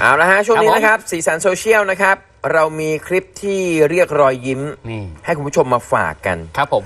เอาละฮะช่วงนี้ครับผมนะครับสีสันโซเชียลนะครับ เรามีคลิปที่เรียกรอยยิ้ม นี่ให้คุณผู้ชมมาฝากกัน ครับผม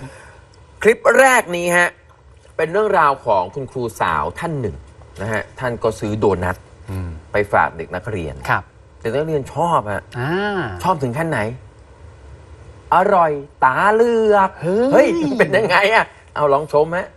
คลิปแรกนี้ฮะ เป็นเรื่องราวของคุณครูสาวท่านหนึ่งนะฮะท่านก็ซื้อโดนัทอืมไปฝากเด็กนักเรียนครับเด็กนักเรียนชอบฮะอ่า ชอบถึงขั้นไหน อร่อยตาเลือกเฮ้ย เป็นยังไงอะเอาลองชมฮะ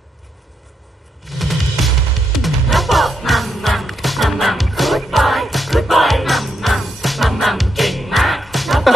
เดี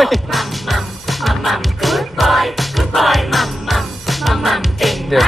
๋ยว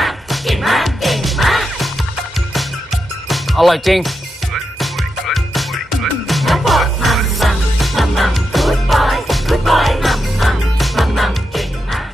อร่อยจริง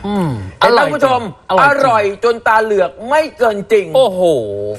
อืมแต่ท่านผู้ชม อร่อยจริงร่อยจนตาเหลือกไม่เกินจริง โอ้โห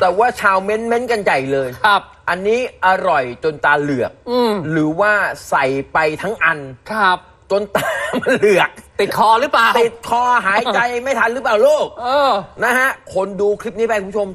แต่ว่าชาวเม้นเม้นกันใหญ่เลย ครับ อันนี้อร่อยจนตาเหลือก อืม หรือว่าใส่ไปทั้งอัน ครับ จนตามันเหลือก ติดคอหรือเปล่าติดคอหายใจไม่ทันหรือเปล่าลูกเออนะฮะ คนดูคลิปนี้ไปคุณผู้ชม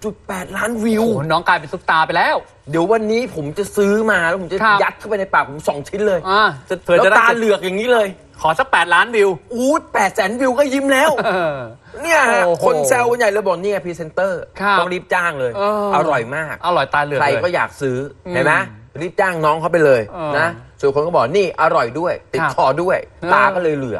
7.8 ล้านวิว โอ้โหน้องกลายเป็นซุปตาร์ไปแล้ว เดี๋ยววันนี้ผมจะซื้อมาแล้วผมจะครับ ยัดเข้าไปในปากผมสองชิ้นเลยอ่าจะเผื่อแล้วจะได้ตาเหลือกอย่างนี้เลยขอสักแปดล้านวิว อู้แปดแสนวิวก็ยิ้มแล้ว เออ เนี่ยฮะโอ้โหคนแซวกันใหญ่เลยบอกเนี่ยพรีเซนเตอร์ครับต้องรีบจ้างเลยเอออ ร่อยมาก อร่อยตาเหลือกใครเลย ก็อยากซื้ออมเห็นไหมรีบจ้างน้องเขาไปเลยเออ นะ ส่วนคนก็บอกนี่อร่อยด้วย ติดครับคอด้วยเออตาก็เลยเหลือ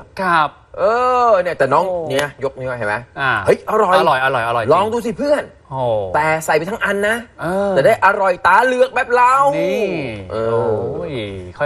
กครับ เออเนี่ยแต่น้องโอ้เนี่ยยกนิ้วเห็นไหมอ่า เฮ้ยอร่อยอร่อยอร่อยอร่อยลองดูสิเพื่อน โอ้ แต่ใส่ไปทั้งอันนะเออ จะได้อร่อยตาเหลือกแบบเรานี่ เอโอ้อ ย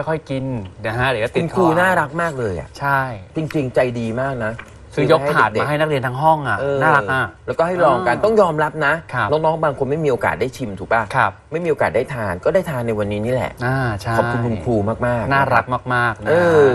ค่อยๆกินนะฮะเดี๋ยวก็ติคุดณคครูอน่ารักมากเลยอะ ใช่ จริง ๆ ใจดีมากนะ ซื้อยกถาดเด็มากให้นักเรียนทั้งห้องอะเออน่ารักอะ แล้วก็ให้ลองกันอ่าต้องยอมรับนะ ครับน้องๆบางคนไม่มีโอกาสได้ชิมถูกป่ะครับ ไม่มีโอกาสได้ทานก็ได้ทานในวันนี้นี่แหละ อ่าใช่ขอบคุณคุณครูมากๆน่ารักมากๆนะเอฮะอ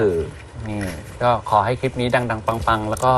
นี่ก็ขอให้คลิปนี้ดัง ๆ ปัง ๆ แล้วก็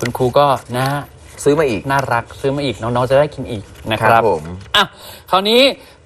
คุณครูก็นะฮะ ซื้อมาอีก น่ารักซื้อมาอีกน้องๆจะได้กินอีกนะคครัรับบผมอะคราวนี้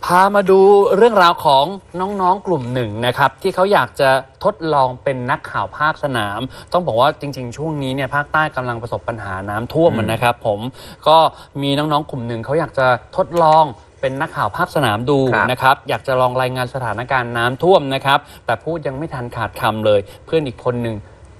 พามาดูเรื่องราวของน้องๆกลุ่มหนึ่งนะครับ ที่เขาอยากจะทดลองเป็นนักข่าวภาคสนาม ต้องบอกว่าจริง ๆ ช่วงนี้เนี่ยภาคใต้กำลังประสบปัญหาน้ำท่วมนะครับ ผมก็มีน้องๆกลุ่มหนึ่งเขาอยากจะทดลองเป็นนักข่าวภาคสนามดูครับนะครับ อยากจะลองรายงานสถานการณ์น้ำท่วมนะครับ แต่พูดยังไม่ทันขาดคำเลย เพื่อนอีกคนหนึ่ง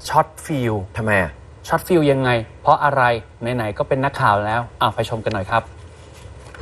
ช็อตฟิลทำไมอะ ช็อตฟิลยังไง เพราะอะไรไหนๆก็เป็นนักข่าวแล้วอะไปชมกันหน่อยครับ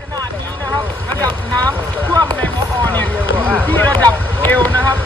ขนาดนี้นะครับระดับน้ำท่วมในมอเนี่ยอยู่ที่ระดับเอวนะครับ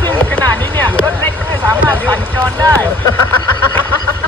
ซึ่งขนาดนี้เนี่ยรถเล็กไม่สามารถสัญจรได้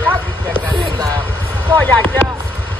ครับก็อยากจะ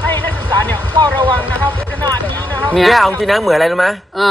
ให้นักศึกษาเนี่ยเฝ้าระวังนะครับขนาดนี้นะครับเนี่ยเนี่ยเอาจริงนะเหมือนอะไรรู้ไหมอ่า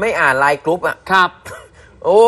ไม่อ่านไลน์กรุ๊ปอะครับ โอ้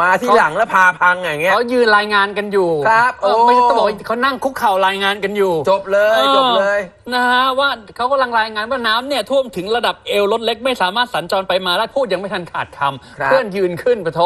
มาที่หลังแล้วพาพังอย่างเงี้ยเขายืนรายงานกันอยู่ครับเออโอ้ไม่ใช่ต้องบอกว่าเขานั่งคุกเข่ารายงานกันอยู่ จบเลยออจบเลยนะฮะว่าเขากำลังรายงานว่าน้ำเนี่ยท่วมถึงระดับเอวรถเล็กไม่สามารถสัญจรไปมาได้พูดยังไม่ทันขาดคำครับเพื่อนยืนขึ้นปะโถ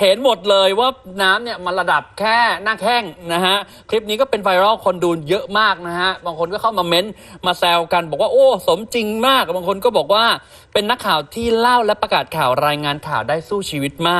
เห็นหมดเลยว่าน้ำเนี่ยมันระดับแค่หน้าแข้งนะฮะคลิปนี้ก็เป็นไวรัลคนดูเยอะมากนะฮะบางคนก็เข้ามาเม้นต์มาแซวกันบอกว่าโอ้สมจริงมากบางคนก็บอกว่าเป็นนักข่าวที่เล่าและประกาศข่าวรายงานข่าวได้สู้ชีวิตม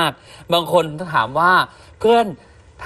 ากบางคนถามว่าเพื่อน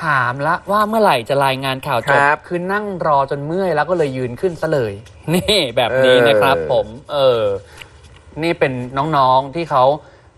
ถามละว่าเมื่อไหร่จะรายงานข่าวจบครับ คือนั่งรอจนเมื่อยแล้วก็เลยยืนขึ้นซะเลย นี่แบบนี้นะครับเออผม เออ นี่เป็นน้องๆที่เขา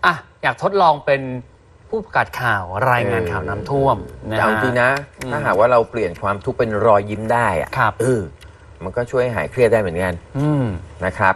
อะอยากทดลองเป็นผู้ประกาศข่าวรายงานข่าวน้ำท่วมนะแต่เอาจริงนะ ถ้าหากว่าเราเปลี่ยนความทุกข์เป็นรอยยิ้มได้อะครับเออมันก็ช่วยหายเครียดได้เหมือนกันอืมนะครับ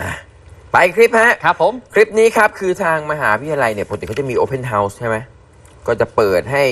มา ไปคลิปฮะ ครับผม คลิปนี้ครับ คือทางมหาวิทยาลัยเนี่ยปกติเขาจะมี Open House ใช่ไหมก็จะเปิดให้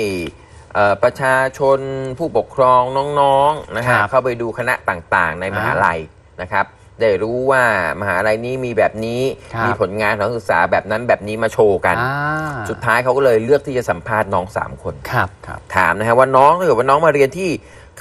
เอ่อประชาชนผู้ปกครองน้องๆนะครัฮะบเข้าไปดูคณะต่างๆ ในมหาลัยนะครับ ได้รู้ว่ามหาลัยนี้มีแบบนี้ครับมีผลงานของนักศึกษาแบบนั้นแบบนี้มาโชว์กันอ่าสุดท้ายเขาก็เลยเลือกที่จะสัมภาษณ์น้อง 3 คนครับครับถามนะฮะว่าน้องถ้าเกิดว่าน้องมาเรียนที่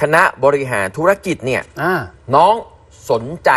คณะบริหารธุรกิจเนี่ยอ่าน้องสนใจ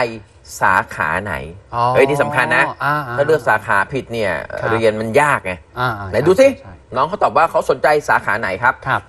สาขาไหนอ๋อเฮ้ยนี่สำคัญนะอ่าถ้าเลือกสาขาผิดเนี่ยครับ เรียนมันยากไงอ่าไหนดูสิใช่น้องเขาตอบว่าเขาสนใจสาขาไหนครับ ครับ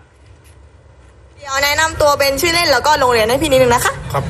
เดี๋ยวแนะนำตัวเป็นชื่อเล่นแล้วก็โรงเรียนให้พี่นิดนึงนะคะ ครับ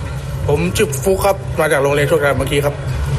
ผมชื่อฟุกครับ มาจากโรงเรียนโชคชัยสามัคคีครับ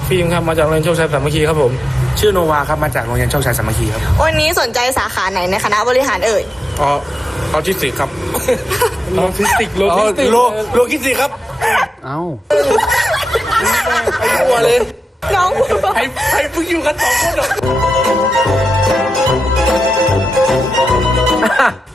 ฟิล์มครับมาจากโรงเรียนโชคชัยสามัคคีครับผม ชื่อโนวาครับมาจากโรงเรียนโชคชัยสามัคคีครับ วันนี้สนใจสาขาไหนในคณะบริหารเอ่ย อ๋อออทิสติกครับ โลจิสติก โลอ๋อจิสติก โลโลกิสติกครับ เอ้า ไปมั่วเลยน้องไอ้ไอ้เพิ่งอยู่กันสองคนเหรอ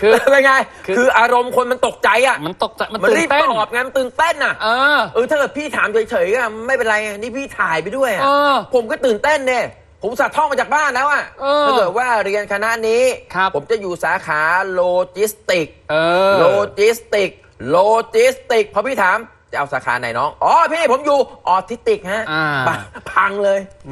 คือ เป็นไง คือ คืออารมณ์คนมันตกใจอะ มันตกใจมันมันตื่รีนบเต้นตอบไงมันตื่นเต้นอะ เออ เออถ้าเกิดพี่ถามเฉยๆก็ไม่เป็นไรไงนี่พี่ถ่ายไปด้วยอะเออผมก็ตื่นเต้นเนี่ยผมสัตว์ท่องมาจากบ้านแล้วอะเออถ้าเกิดว่าเรียนคณะนี้ ครับ ผมจะอยู่สาขาโลจิสติก เออ โลจิสติก โลจิสติกพอพี่ถาม จะเอาสาขาไหนน้อง อ๋อพี่ผมอยู่ออทิสติกฮะอ่าปะพังเลย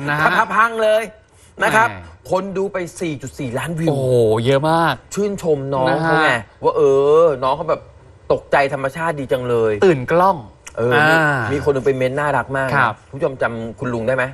นะฮะพังพังเลยนะครับ แหม่ คนดูไป 4.4 ล้านวิว โอ้โหเยอะมาก ชื่นชมน้องนะฮะ เขาไงว่าเออ น้องเขาแบบตกใจธรรมชาติดีจังเลยตื่นกล้องเออมีมีคนหนึงไปเม้นต์น่ารักมากนะครับ คุณผู้ชมจำคุณลุงได้ไหม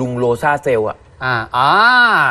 ลุงโลซาเซลอะ อ่าอ่า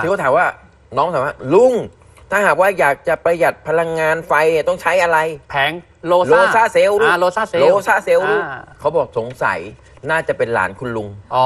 ที่เขาถามว่าน้องถามว่าลุง ถ้าหากว่าอยากจะประหยัดพลังงานไฟต้องใช้อะไร แผงโลโลซาเซลล์ลูกอ่าโลซาเซลโลซาเซลล์ลูกอ่าเขาบอกสงสัยน่าจะเป็นหลานคุณลุง อ๋อ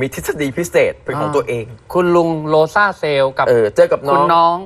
มีทฤษฎีพิเศษเป็นของอ่าตัวเอง คุณลุงโลซาเซลกับเออเจอกับน้คุอณงน้อง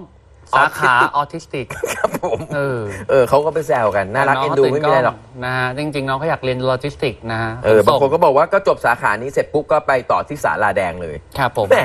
สาขา Autistic ออทิสติกครับผมเออเออเขาก็ไปแซวกัน น่ารักเอ็นดูไม่มีอะไรหรอกนะฮะจริงๆ น้องเขาอยากเรียนโลจิสติกนะฮะเออบางคนส่ก็บอกว่าก็จบสาขานี้เสร็จปุ๊บก็ไปต่อที่สาลาแดงเลยครับผมแหม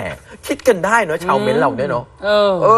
คิดกันได้เนอะชาวเม้นต์เราเนี่ยเนาะเออเอ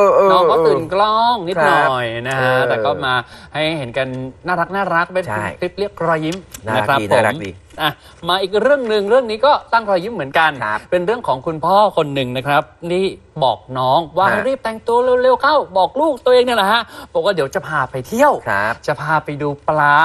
อเออน้องก็เออตื่นกล้องนิดคหรับน่อยนะฮะเออแต่ก็มาให้เห็นกันน่ารักน่ารักเป็นใช่คลิปเรียกรอยยิ้มน่ารักนะครับดีผมน่ารักดี อะมาอีกเรื่องหนึ่งเรื่องนี้ก็ตั้งรอยยิ้มเหมือนกัน ครับเป็นเรื่องของคุณพ่อคนหนึ่งนะครับ นี่บอกน้องว่าฮะ ให้รีบแต่งตัวเร็วๆเข้า บอกลูกตัวเองเนี่ยแหละฮะบอกว่าเดี๋ยวจะพาไปเที่ยว ครับ จะพาไปดูปลา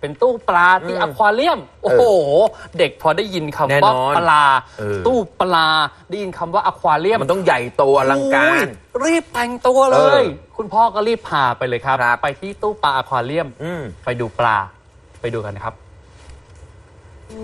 เป็นตู้ปลาที่อืมอควาเรียม โอ้โห เด็กพอได้ยินคำแน่ว่านอนปลา เออ ตู้ปลาได้ยินคำว่าอควาเรียม มันต้องใหญ่โตอลังการ โอ้ยรีบแต่งตัวเลยเออคุณพ่อก็รีบพาไปเลยครับ ครับ ไปที่ตู้ปลาอควาเรียม อืม ไปดูปลา ไปดูกันนะครับ นี่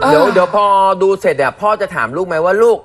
เออเดี๋ยวเดี๋ยวพอดูเสร็จอะพ่อจะถามลูกไหมว่าลูก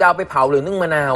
จะเอาไปเผาหรือนึ่งมะนาว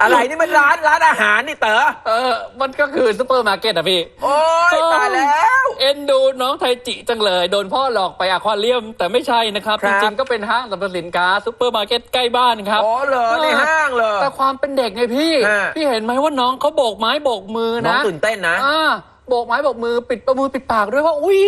อะไรนี่มันร้านร้านอาหารนี่เต๋อเออ มันก็คือซุปเปอร์มาร์เก็ตอะพี่ โอ้ยตายแล้ว เอ็นดูน้องไทจิจังเลย โดนพ่อหลอกไปอควาเรียม แต่ไม่ใช่นะครับครัจบริงๆก็เป็นห้างสรรพสินค้าซุปเปอร์มาร์เก็ตใกล้บ้านครับ อ๋อเหรอในห้างเหรอ แต่ความเป็นเด็กไงพี่ ฮะ พี่เห็นไหมว่าน้องเขาโบกไม้โบกมือน้องนะ ตื่นเต้นนะ อ่าโบกไม้โบกมือปิดประมือปิดปากด้วยว่า อุ้ย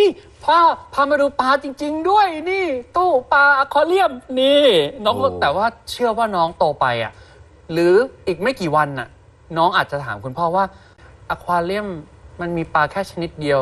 พ่อพามาดูปลาจริง ๆ ด้วยนี่ ตู้ปลาอควาเรียมนี่ น้องก็โอ้ แต่ว่าเชื่อว่าน้องโตไปอะ หรืออีกไม่กี่วันน่ะ น้องอาจจะถามคุณพ่อว่าอควาเรียมมันมีปลาแค่ชนิดเดียว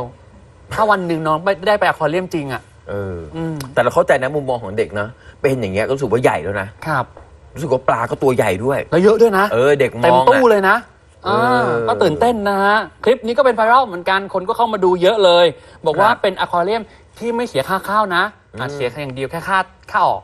ถ้าวันหนึ่งน้องไม่ได้ไปอควาเรียมจริงอะเออออืมแต่เราเข้าใจนะมุมมองของเด็กนะเป็นอย่างเงี้ยก็รู้สึกว่าใหญ่แล้วนะครับ รู้สึกว่าปลาก็ตัวใหญ่ด้วย แล้วเยอะด้วยนะ เออเด็กมเต็มองตู้อะเลยนะเอออ่าก็ตื่นเต้นนะฮะ คลิปนี้ก็เป็นไวรัลเหมือนกัน คนก็เข้ามาดูเยอะเลย บอกว่าครับ เป็นอควาเรียมที่ไม่เสียค่าข้าวนะอาจอืมเสียแค่อย่างเดียวแค่ค่าค่าออก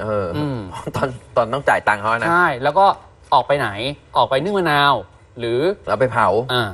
เอออม ตอนตอนต้องจ่ายตังค์เขานะ ใช่ แล้วก็ ออกไปไหน ออกไปนึ่งมะนาว หรือเราไปเผาอ่า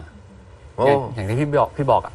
โอ้อย่างอย่างที่พี่บอกพี่บอกอะ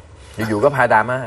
อยู่ๆก็พาดราม่า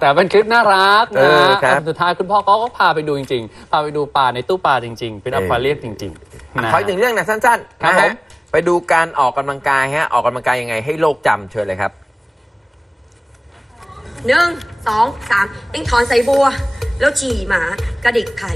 แต่เป็นคลิปน่ารักเอนะอครับ สุดท้ายคุณพ่อเขาก็พาไปดูจริง ๆ พาไปดูปลาในตู้ปลาจริง ๆ เป็นเอออควาเรียมจริงๆนะ ขออีกหนึ่งเรื่องนะสั้นๆครับนะผฮะม ไปดูการออกกำลังกายฮะออกกำลังกายยังไงให้โลกจำเชิญเลยครับ หนึ่งสองสามเอ็งถอนใส่บัว แล้วฉี่หมากระดิกไข่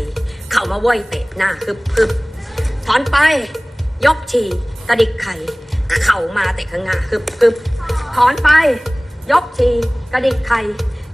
เข่ามาว้อยเตะหน้าฮึบฮึบถอนไป ยกฉี่กระดิกไข่เข่ามาเตะข้างหน้าฮึบฮึบถอนไป ยกฉี่กระดิกไข่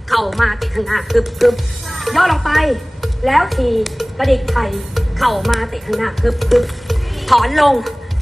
เข่ามาเตะข้างหน้าฮึบฮึบย่อลงไป แล้วฉี่กระดิกไข่เข่ามาเตะข้างหน้าฮึบฮึบถอนลง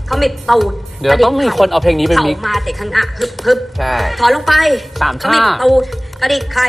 ขมิบตูดเดี๋ยวต้องมีคนเอาเพลงนี้ไปเข่ามิกซ์มาเตะข้างหน้าฮึบฮึบใช่ถอนลงไปสามขมิบท่าตูดกระดิกไข่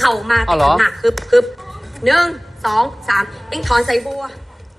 เข่ามาเอาเหรอหนักฮึบฮึบหนึ่ง สองสามเอ็งถอนใส่บัว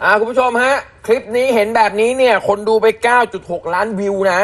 อ่าคุณผู้ชมฮะ คลิปนี้เห็นแบบนี้เนี่ย คนดูไป 9.6 ล้านวิวนะ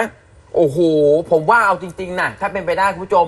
โอ้โห ผมว่าเอาจริง ๆนะถ้าเป็นไปได้คุณผู้ชม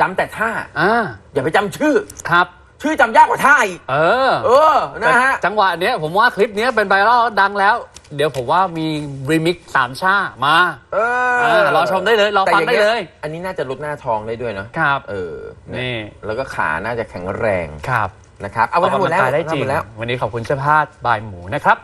จำแต่ท่า อ่าอย่าไปจำชื่อ ครับ ชื่อจำยากกว่าท่าอีก เออเออ นะฮะแต่จังหวะเนี้ยผมว่าคลิปเนี้ยเป็นไวรัลดังแล้ว เดี๋ยวผมว่ามีรีมิกซ์สามชามาเออเออรอชมได้เลย รอฟังได้เลยแต่อางงี้อันนี้น่าจะลดหน้าทองได้ด้วยเนาะครับ เออนี่ แล้วก็ขาน่าจะแข็งแรง ครับ นะครับเอาอไปอกทั้งหมกำดลังแล้วกายได้จริทั้งหมดแล้ววันนี้ขอบคุณเสื้อผ้าบายหมูนะครับ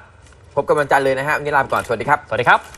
พบกันวันจันทร์เลยนะฮะวันนี้ลาไปก่อนสวัสดีครับ สวัสดีครับ